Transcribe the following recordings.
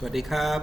สวัสดีครับ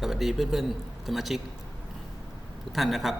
สวัสดีเพื่อนๆสมาชิกทุกท่านนะครับ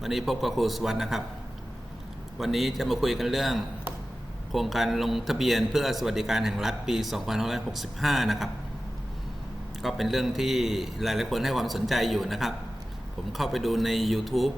วันนี้พบกับครูสวัสด์นะครับ วันนี้จะมาคุยกันเรื่อง โครงการลงทะเบียนเพื่อสวัสดิการแห่งรัฐปี 2565 นะครับ ก็เป็นเรื่องที่หลายๆคนให้ความสนใจอยู่นะครับ ผมเข้าไปดูใน YouTube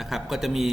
นะครับ ก็จะมี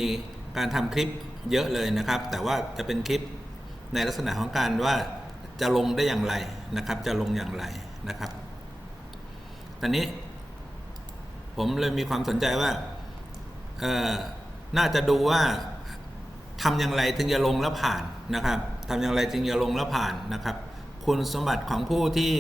การทำคลิปเยอะเลยนะครับ แต่ว่าจะเป็นคลิปในลักษณะของการว่า จะลงได้อย่างไรนะครับ จะลงอย่างไรนะครับ ตอนนี้ ผมเลยมีความสนใจว่าเออน่าจะดูว่าทำอย่างไรถึงจะลงแล้วผ่านนะครับทำอย่างไรจึงจะลงแล้วผ่านนะครับ คุณสมบัติของผู้ที่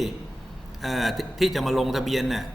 เออที่จะมาลงทะเบียนเนี่ย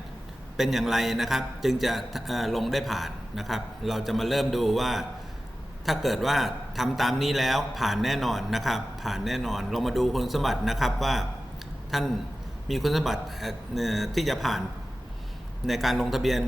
เป็นอย่างไรนะครับ จึงจะลงได้ผ่านนะครับ เราจะมาเริ่มดูว่า ถ้าเกิดว่าทำตามนี้แล้วผ่านแน่นอนนะครับ ผ่านแน่นอนเรามาดูคุณสมบัตินะครับว่าท่านมีคุณสมบัติที่จะผ่านในการลงทะเบียน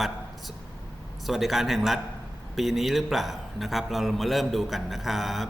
บัตรสวัสดิการแห่งรัฐปีนี้หรือเปล่านะครับ เรามาเริ่มดูกันนะครับ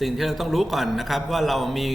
สิ่งที่เราต้องรู้ก่อนนะครับว่าเรามี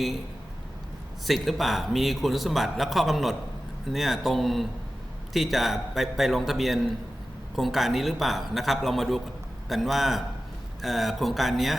สิทธิ์หรือเปล่า มีคุณสมบัติและข้อกำหนดเนี่ยตรงที่จะไปไปลงทะเบียน โครงการนี้หรือเปล่านะครับ เรามาดูกันว่าโครงการนี้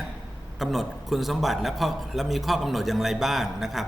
กำหนดคุณสมบัติและข้อและมีข้อกำหนดอย่างไรบ้างนะครับ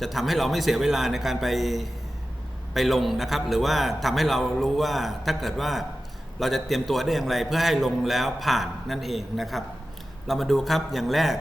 จะทำให้เราไม่เสียเวลาในการไปไปลงนะครับ หรือว่าทำให้เรารู้ว่าถ้าเกิดว่าเราจะเตรียมตัวได้อย่างไร เพื่อให้ลงแล้วผ่านนั่นเองนะครับ เรามาดูครับอย่างแรก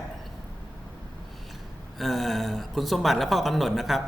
คุณสมบัติและข้อกำหนดนะครับ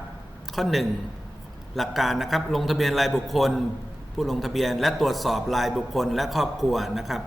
ข้อ 1 หลักการนะครับ ลงทะเบียนรายบุคคล ผู้ลงทะเบียนและตรวจสอบรายบุคคลและครอบครัวนะครับ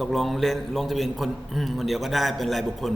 ตกลงเรียนลงทะเบียนคนคนเดียวก็ได้เป็นรายบุคคล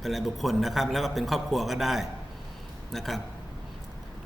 เป็นรายบุคคลนะครับ แล้วก็เป็นครอบครัวก็ได้นะครับ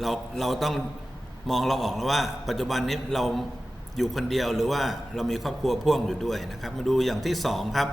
เราเราต้องมองเราออกแล้วว่า ปัจจุบันนี้เราอยู่คนเดียวหรือว่าเรามีครอบครัวพ่วงอยู่ด้วยนะครับ มาดูอย่างที่สองครับ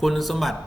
คุณสมบัติ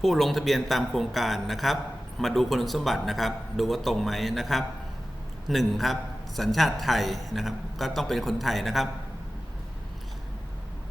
ผู้ลงทะเบียนตามโครงการนะครับ มาดูคุณสมบัตินะครับ ดูว่าตรงไหมนะครับหนึ่งครับ สัญชาติไทยนะครับ ก็ต้องเป็นคนไทยนะครับ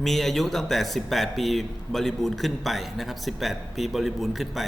มีอายุตั้งแต่ 18 ปีบริบูรณ์ขึ้นไปนะครับ 18 ปีบริบูรณ์ขึ้นไป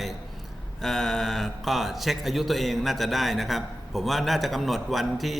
ก็เช็คอายุตัวเองน่าจะได้นะครับ ผมว่าน่าจะกำหนดวันที่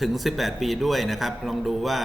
ถึง 18 ปีด้วยนะครับ ลองดูว่า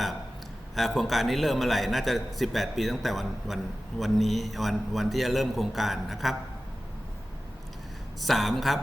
โครงการนี้เริ่มเมื่อไหร่น่าจะ 18 ปีตั้งแต่วันวันวันนี้วันวันที่จะเริ่มโครงการนะครับ 3 ครับ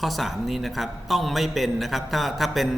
ข้อ 3 นี้นะครับต้องไม่เป็นนะครับถ้าถ้าเป็น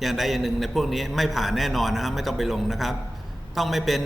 อย่างใดอย่างหนึ่งในพวกนี้ไม่ผ่านแน่นอนนะครับไม่ต้องไปลงนะครับ ต้องไม่เป็น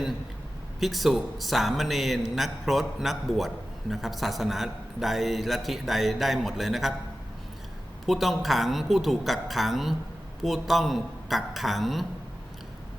ภิกษุสามเณรนักพรตนักบวชนะครับ ศาสนาใดลัทธิใดได้หมดเลยนะครับ ผู้ต้องขังผู้ถูกกักขัง ผู้ต้องกักขัง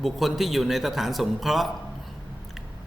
บุคคลที่อยู่ในสถานสงเคราะห์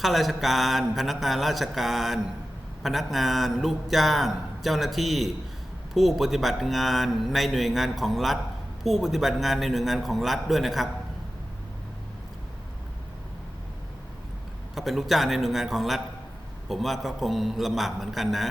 ข้าราชการ พนักงานราชการ พนักงาน ลูกจ้าง เจ้าหน้าที่ ผู้ปฏิบัติงานในหน่วยงานของรัฐ ผู้ปฏิบัติงานในหน่วยงานของรัฐด้วยนะครับ ถ้าเป็นลูกจ้างในหน่วยงานของรัฐ ผมว่าก็คงลำบากเหมือนกันนะ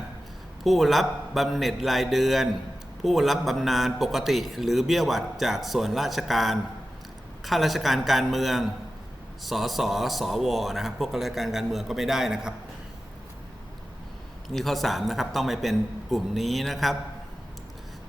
ผู้รับบำเหน็จรายเดือน ผู้รับบำนาญปกติ หรือเบี้ยหวัดจากส่วนราชการข้าราชการการเมือง สส สว นะครับ พวกข้าราชการการเมืองก็ไม่ได้นะครับ นี่ข้อ 3 นะครับ ต้องไม่เป็นกลุ่มนี้นะครับ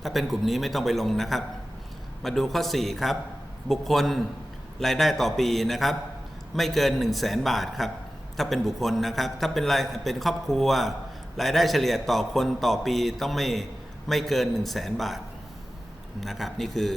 ถ้าเป็นกลุ่มนี้ไม่ต้องไปลงนะครับ มาดูข้อ 4 ครับ บุคคลรายได้ต่อปีนะครับ ไม่เกิน 1 0 0 0 0แสนบาทครับ ถ้าเป็นบุคคลนะครับ ถ้าเป็นรายเป็นครอบครัว รายได้เฉลี่ยต่อคนต่อปีต้องไม่ไม่เกิน 1 0 0 0 0แสนบาทนะครับ นี่คือ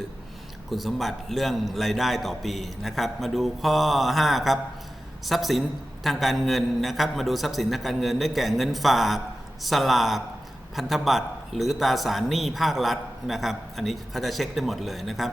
คุณสมบัติเรื่องรายได้ต่อปีนะครับ มาดูข้อ 5 ครับ ทรัพย์สินทางการเงินนะครับ มาดูทรัพย์สินทางการเงินได้แก่เงินฝาก สลาก พันธบัตรหรือตราสารหนี้ภาครัฐนะครับ อันนี้เขาจะเช็คได้หมดเลยนะครับ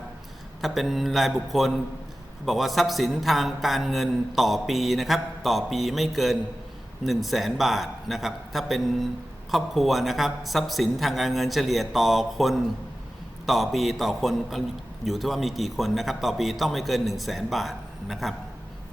ถ้าเป็นรายบุคคลเขาบอกว่าทรัพย์สินทางการเงินต่อปีนะครับ ต่อปีไม่เกิน 1 0 0 0 0แสนบาทนะครับ ถ้าเป็นครอบครัวนะครับทรัพย์สินทางการเงินเฉลี่ยต่อคนต่อปีต่อคนก็อยู่ที่ว่ามีกี่คนนะครับ ต่อปีต้องไม่เกิน 1 0 0 0 0แสนบาทนะครับ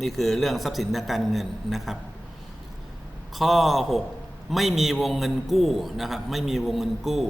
นี่คือเรื่องทรัพย์สินทางการเงินนะครับ ข้อ 6 ไม่มีวงเงินกู้นะครับ ไม่มีวงเงินกู้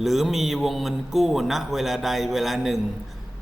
หรือมีวงเงินกู้ณเวลาใดเวลาหนึ่ง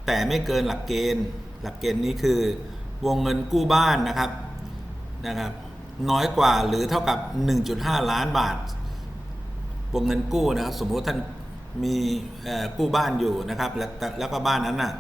แต่ไม่เกินหลักเกณฑ์ หลักเกณฑ์นี้คือ วงเงินกู้บ้านนะครับนะครับ น้อยกว่าหรือเท่ากับ 1.5 ล้านบาท วงเงินกู้นะครับ สมมุติท่านมีกู้บ้านอยู่นะครับ แล้วแล้วก็บ้านนั้นน่ะ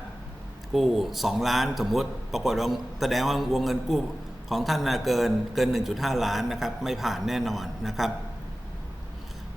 กู้ 2 ล้านสมมุติปรากฏว่าแสดงว่าวงเงินกู้ ของท่านนะเกินเกิน 1.5 ล้านนะครับ ไม่ผ่านแน่นอนนะครับ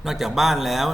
นอกจากบ้านแล้ว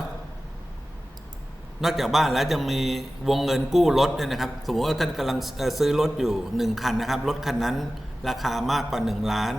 นอกจากบ้านแล้วจะมีวงเงินกู้รถด้วยนะครับสมมติว่าท่านกำลังซื้อรถอยู่ 1 คันนะครับรถคันนั้นราคามากกว่า 1 ล้าน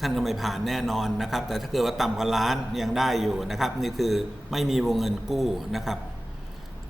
ท่านก็ไม่ผ่านแน่นอนนะครับ แต่ถ้าเกิดว่าต่ำกว่าล้านยังได้อยู่นะครับ นี่คือไม่มีวงเงินกู้นะครับ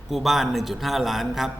กู้บ้าน 1.5 ล้านครับ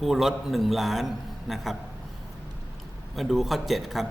กู้รถ1ล้านนะครับ มาดูข้อ 7 ครับ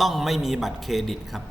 ต้องไม่มีบัตรเครดิตครับ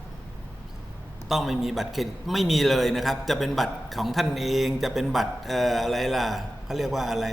ต้องไม่มีบัตรเครดิตไม่มีเลยนะครับ จะเป็นบัตรของท่านเองจะเป็นบัตรอออะไรล่ะเขาเรียกว่าอะไร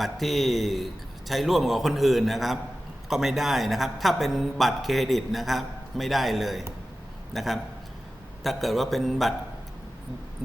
บัตรที่ใช้ร่วมกับคนอื่นนะครับ ก็ไม่ได้นะครับ ถ้าเป็นบัตรเครดิตนะครับ ไม่ได้เลยนะครับ ถ้าเกิดว่าเป็นบัตร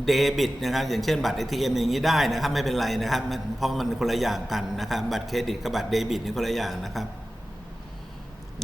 เดบิตนะครับ อย่างเช่นบัตร ATM อย่างนี้ได้นะครับ ไม่เป็นไรนะครับเพราะมันคนละอย่างกันนะครับ บัตรเครดิตกับบัตรเดบิตนี่คนละอย่างนะครับ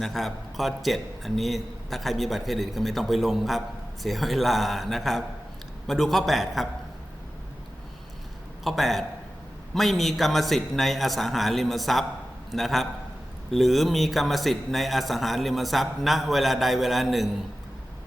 นะครับ ข้อ 7 อันนี้ถ้าใครมีบัตรเครดิตก็ไม่ต้องไปลงครับ เสียเวลานะครับ มาดูข้อ 8 ครับ ข้อ 8 ไม่มีกรรมสิทธิ์ในอสังหาริมทรัพย์นะครับ หรือมีกรรมสิทธิ์ในอสังหาริมทรัพย์ ณเวลาใดเวลาหนึ่ง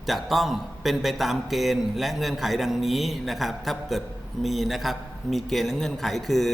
จะต้องเป็นไปตามเกณฑ์และเงื่อนไขดังนี้นะครับ ถ้าเกิดมีนะครับมีเกณฑ์และเงื่อนไขคือ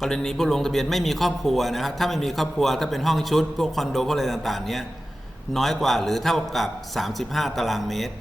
กรณีผู้ลงทะเบียนไม่มีครอบครัวนะครับ ถ้าไม่มีครอบครัวถ้าเป็นห้องชุด พวกคอนโดพวกอะไรต่างๆ เนี้ยน้อยกว่าหรือเท่ากับ 35 ตารางเมตร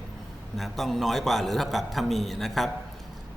นะต้องน้อยกว่าหรือเท่ากับถ้ามีนะครับ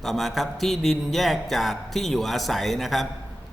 ต่อมาครับที่ดินแยกจากที่อยู่อาศัยนะครับ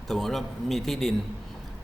สมมติว่ามีที่ดิน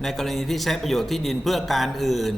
ในกรณีที่ใช้ประโยชน์ที่ดินเพื่อการอื่น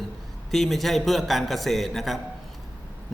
ที่ไม่ใช่เพื่อการเกษตรนะครับ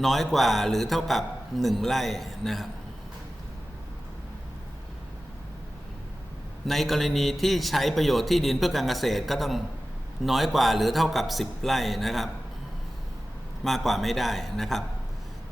น้อยกว่าหรือเท่ากับ 1 ไร่นะครับ ในกรณีที่ใช้ประโยชน์ที่ดินเพื่อการเกษตรก็ต้องน้อยกว่าหรือเท่ากับ 10 ไร่นะครับ มากกว่าไม่ได้นะครับ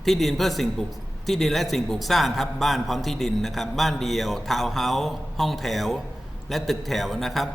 ที่ดินเพื่อสิ่งปลูกที่ดินและสิ่งปลูกสร้างครับ บ้านพร้อมที่ดินนะครับ บ้านเดียวทาวน์เฮาส์ห้องแถว และตึกแถวนะครับ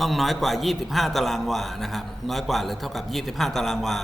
ต้องน้อยกว่า 25 ตารางวานะครับ น้อยกว่าหรือเท่ากับ 25 ตารางวา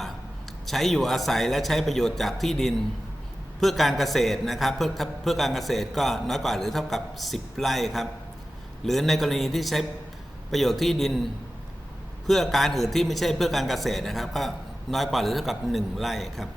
ใช้อยู่อาศัยและใช้ประโยชน์จากที่ดิน เพื่อการเกษตรนะครับเพื่อเพื่อการเกษตรก็น้อยกว่าหรือเท่ากับ 10 ไร่ครับ หรือในกรณีที่ใช้ประโยชน์ที่ดินเพื่อการอื่นที่ไม่ใช่เพื่อการเกษตรนะครับ ก็น้อยกว่าหรือเท่ากับ 1 ไร่ครับ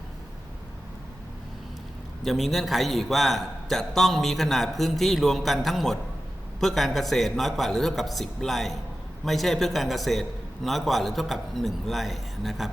ยังมีเงื่อนไขอีกว่าจะต้องมีขนาดพื้นที่รวมกันทั้งหมด เพื่อการเกษตรน้อยกว่าหรือเท่ากับ 10 ไร่ ไม่ใช่เพื่อการเกษตรน้อยกว่าหรือเท่ากับ 1 ไร่นะครับ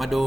มาดู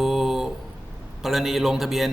กรณีลงทะเบียน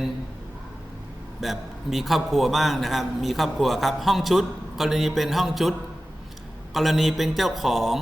แบบมีครอบครัวบ้างนะครับ มีครอบครัวครับ ห้องชุด กรณีเป็นห้องชุด กรณีเป็นเจ้าของ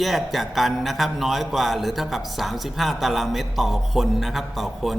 แยกจากกันนะครับ น้อยกว่าหรือเท่ากับ 35 ตารางเมตรต่อคนนะครับ ต่อคน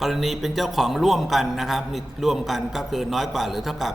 กรณีเป็นเจ้าของร่วมกันนะครับนี่ร่วมกันก็คือน้อยกว่าหรือเท่ากับ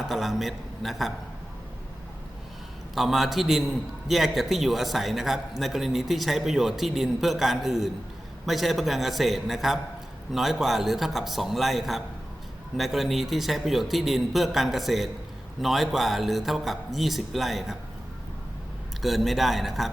35 ตารางเมตรนะครับ ต่อมาที่ดินแยกจากที่อยู่อาศัยนะครับ ในกรณีที่ใช้ประโยชน์ที่ดินเพื่อการอื่น ไม่ใช่เพื่อการเกษตรนะครับ น้อยกว่าหรือเท่ากับ 2 ไร่ครับ ในกรณีที่ใช้ประโยชน์ที่ดินเพื่อการเกษตร น้อยกว่าหรือเท่ากับ 20 ไร่ครับ เกินไม่ได้นะครับ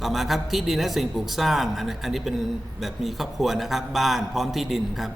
ต่อมาครับที่ดินและสิ่งปลูกสร้างอันนี้อันนี้เป็นแบบมีครอบครัวนะครับ บ้านพร้อมที่ดินครับ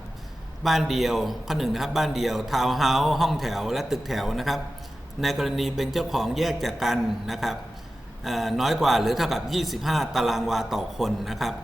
บ้านเดียวข้อหนึ่งนะครับ บ้านเดียวทาวน์เฮาส์ห้องแถวและตึกแถวนะครับ ในกรณีเป็นเจ้าของแยกจากกันนะครับน้อยกว่าหรือเท่ากับ 25 ตารางวาต่อคนนะครับ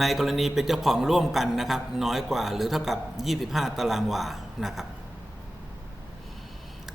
ในกรณีเป็นเจ้าของร่วมกันนะครับ น้อยกว่าหรือเท่ากับ 25 ตารางวานะครับ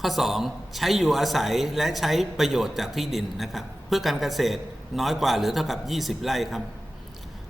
ข้อ 2 ใช้อยู่อาศัยและใช้ประโยชน์จากที่ดินนะครับ เพื่อการเกษตรน้อยกว่าหรือเท่ากับ 20 ไร่ครับ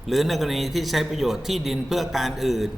หรือในกรณีที่ใช้ประโยชน์ที่ดินเพื่อการอื่น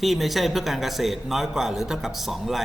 ที่ไม่ใช่เพื่อการเกษตรน้อยกว่าหรือเท่ากับ 2 ไร่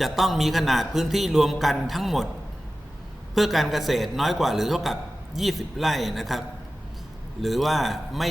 จะต้องมีขนาดพื้นที่รวมกันทั้งหมด เพื่อการเกษตรน้อยกว่าหรือเท่ากับ 20 ไร่นะครับ หรือว่าไม่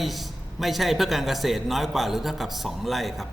ไม่ใช่เพื่อการเกษตรน้อยกว่าหรือเท่ากับ 2 ไร่ครับ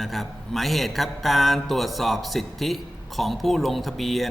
นะครับหมายเหตุครับการตรวจสอบสิทธิของผู้ลงทะเบียน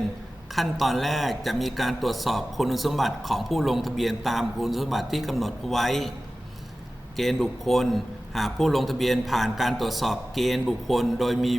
ขั้นตอนแรกจะมีการตรวจสอบคุณสมบัติของผู้ลงทะเบียนตามคุณสมบัติที่กำหนดไว้ เกณฑ์บุคคล หากผู้ลงทะเบียนผ่านการตรวจสอบเกณฑ์บุคคล โดยมี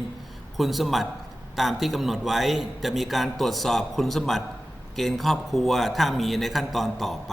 คุณสมบัติตามที่กำหนดไว้จะมีการตรวจสอบคุณสมบัติเกณฑ์ครอบครัวถ้ามีในขั้นตอนต่อไป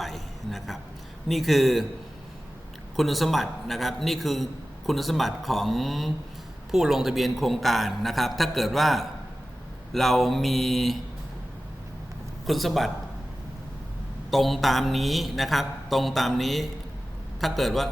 นะครับ นี่คือคุณสมบัตินะครับนี่คือคุณสมบัติของผู้ลงทะเบียนโครงการนะครับ ถ้าเกิดว่าเรามีคุณสมบัติตรงตามนี้นะครับ ตรงตามนี้ถ้าเกิดว่า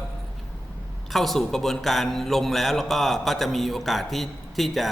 เข้าสู่กระบวนการลงแล้วแล้วก็ก็จะมีโอกาสที่ที่จะ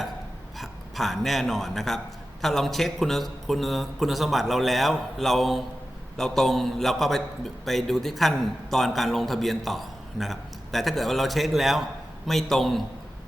ผ่านแน่นอนนะครับ ถ้าลองเช็คคุณคุณคุณสมบัติเราแล้วเราเราตรงเราก็ไปไปดูที่ขั้นตอนการลงทะเบียนต่อนะครับแต่ถ้าเกิดว่าเราเช็คแล้วไม่ตรง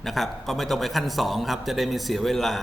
นะครับ ก็ไม่ต้องไปขั้นสองครับ จะได้ไมีเสียเวลา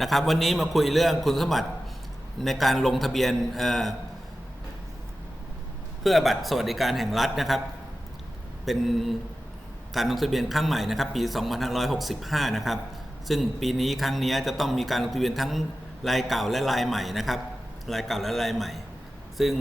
นะครับ วันนี้มาคุยเรื่องคุณสมบัติในการลงทะเบียนเเพื่อบัตรสวัสดิการแห่งรัฐนะครับ เป็นการลงทะเบียนครั้งใหม่นะครับ ปี 2565 นะครับ ซึ่งปีนี้ครั้งนี้จะต้องมีการลงทะเบียนทั้งรายเก่าและรายใหม่นะครับรายเก่าและรายใหม่ ซึ่ง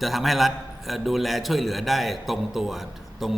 จะทำให้รัฐดูแลช่วยเหลือได้ตรงตัวตรง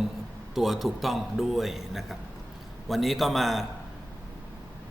ตัวถูกต้องด้วยนะครับ วันนี้ก็มา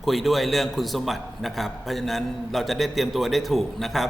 คุยด้วยเรื่องคุณสมบัตินะครับ เพราะฉะนั้นเราจะได้เตรียมตัวได้ถูกนะครับ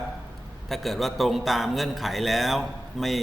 ถ้าเกิดว่าตรงตามเงื่อนไขแล้วไม่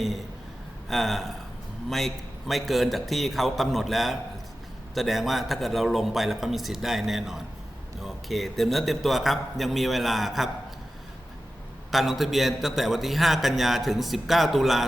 ไม่ไม่เกินจากที่เขากำหนดแล้ว แสดงว่าถ้าเกิดเราลงไปแล้วก็มีสิทธิ์ได้แน่นอน โอเค เตรียมเนื้อเตรียมตัวครับ ยังมีเวลาครับ การลงทะเบียนตั้งแต่วันที่ 5 กันยาถึง 19 ตุลา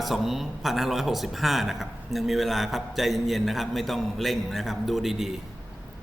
2565 นะครับ ยังมีเวลาครับ ใจเย็นๆนะครับ ไม่ต้องเร่งนะครับ ดูดี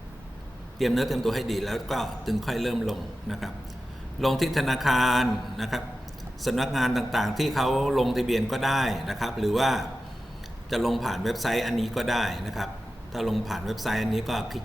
ๆ เตรียมเนื้อเตรียมตัวให้ดีแล้วก็ถึงค่อยเริ่มลงนะครับ ลงที่ธนาคารนะครับสำนักงานต่างๆ ที่เขาลงทะเบียนก็ได้นะครับ หรือว่าจะลงผ่านเว็บไซต์อันนี้ก็ได้นะครับ ถ้าลงผ่านเว็บไซต์อันนี้ก็คลิก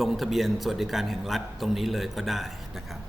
ลงทะเบียนสวัสดิการแห่งรัฐตรงนี้เลยก็ได้นะครับ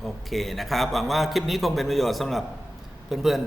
โอเคนะครับหวังว่าคลิปนี้คงเป็นประโยชน์สำหรับเพื่อน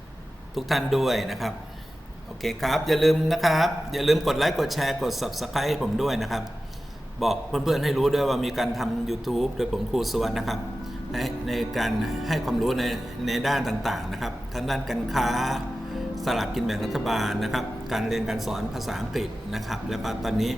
ๆทุกท่านด้วยนะครับโอเคครับ อย่าลืมนะครับ อย่าลืมกดไลค์กดแชร์กด Subscribe ให้ผมด้วยนะครับ บอกเพื่อนๆให้รู้ด้วยว่ามีการทำ YouTube โดยผมครูสวัสดนะครับในในการให้ความรู้ในในด้านต่างๆนะครับทั้งด้านการค้า สลากกินแบ่งรัฐบาลนะครับ การเรียนการสอนภาษาอังกฤษนะครับ แล้วก็ตอนนี้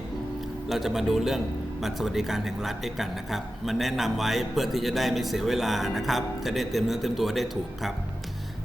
เราจะมาดูเรื่องบัตรสวัสดิการแห่งรัฐด้วยกันนะครับ มันแนะนำไว้เพื่อที่จะได้ไม่เสียเวลานะครับ จะได้เตรียมเนื้อเตรียมตัวได้ถูกครับ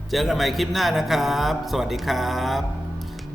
เจอกันใหม่คลิปหน้านะครับ สวัสดีครับ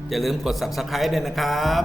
อย่าลืมกด subscribe ด้วยนะครับ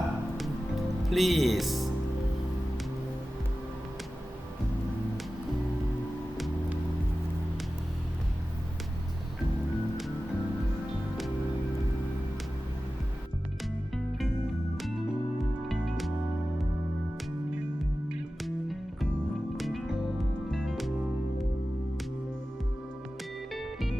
please